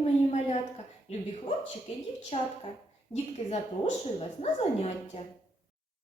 мої малятка, любі хлопчики і дівчатка. Дітки, запрошую вас на заняття.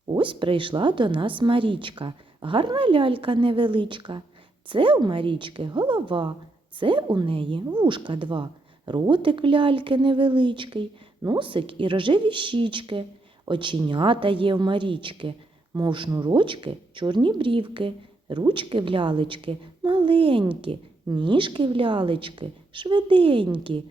Ось прийшла до нас Марічка, гарна лялька невеличка. Це у Марічки голова, це у неї вушка два, ротик в ляльки невеличкий, носик і рожеві щічки, оченята є в Марічки, мов шнурочки, чорні брівки, ручки в лялечки маленькі, ніжки в лялечки швиденькі,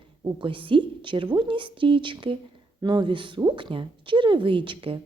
у косі червоні стрічки, нові сукня черевички.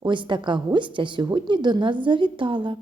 Ось така гостя сьогодні до нас завітала.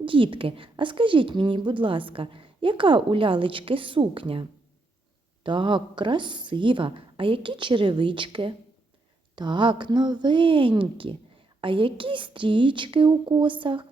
Дітки, а скажіть мені, будь ласка, яка у лялечки сукня? Так, красива. А які черевички? Так, новенькі. А які стрічки у косах?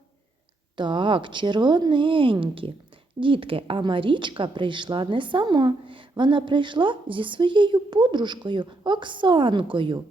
Так, червоненькі. Дітки, а Марічка прийшла не сама. Вона прийшла зі своєю подружкою Оксанкою.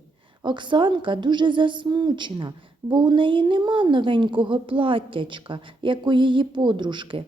Оксанка дуже засмучена, бо у неї нема новенького платтячка, як у її подружки.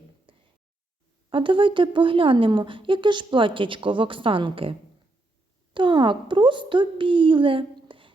А давайте поглянемо, яке ж платтячко в Оксанки. Так, просто біле.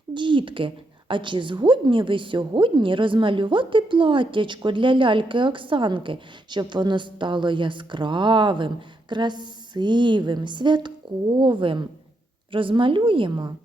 Дітки, а чи згодні ви сьогодні розмалювати платтячко для ляльки Оксанки, щоб воно стало яскравим, красивим, святковим? Розмалюємо?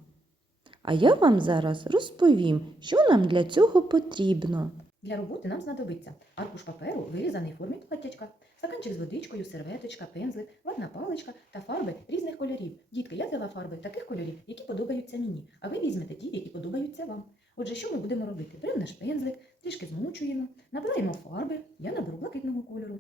А я вам зараз розповім, що нам для цього потрібно. Для роботи нам знадобиться аркуш паперу, вирізаний в формі платтячка, стаканчик з водичкою, серветочка, пензлик, ватна паличка та фарби різних кольорів. Дітки, я взяла фарби таких кольорів, які подобаються мені, а ви візьмете ті, які подобаються вам. Отже, що ми будемо робити? Беремо наш пензлик, трішки змочуємо, набираємо фарби, я наберу блакитного кольору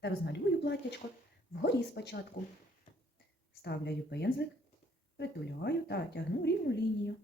та розмалюю платтячко вгорі спочатку. Ставляю пензлик, притуляю та тягну рівну лінію.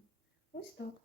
Ось так.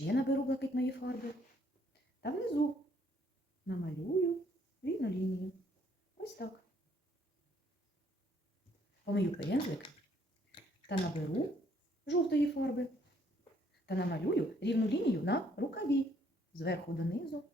Ще наберу блакитної фарби та внизу намалюю рівну лінію. Ось так. Помию пензлик та наберу жовтої фарби та намалюю рівну лінію на рукаві зверху донизу.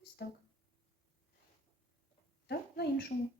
Ось так. Та на іншому.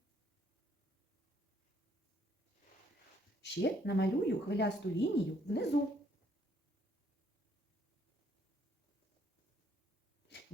Ще намалюю хвилясту лінію внизу.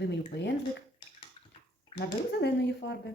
Вимию пензлик, наберу зеленої фарби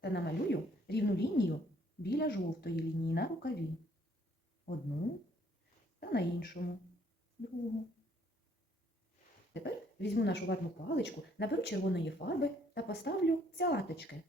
та намалюю рівну лінію біля жовтої лінії на рукаві. Одну та на іншому, другу. Тепер візьму нашу ватну паличку, наберу червоної фарби та поставлю цяточки.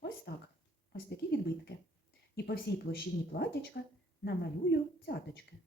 Ось так. Ось такі відбитки. І по всій площині платячка намалюю цяточки.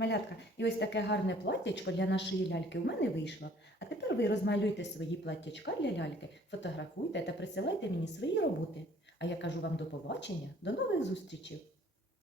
Малятка, і ось таке гарне платтячко для нашої ляльки у мене вийшло. А тепер ви розмалюйте свої платтячка для ляльки, фотографуйте та присилайте мені свої роботи. А я кажу вам до побачення, до нових зустрічей!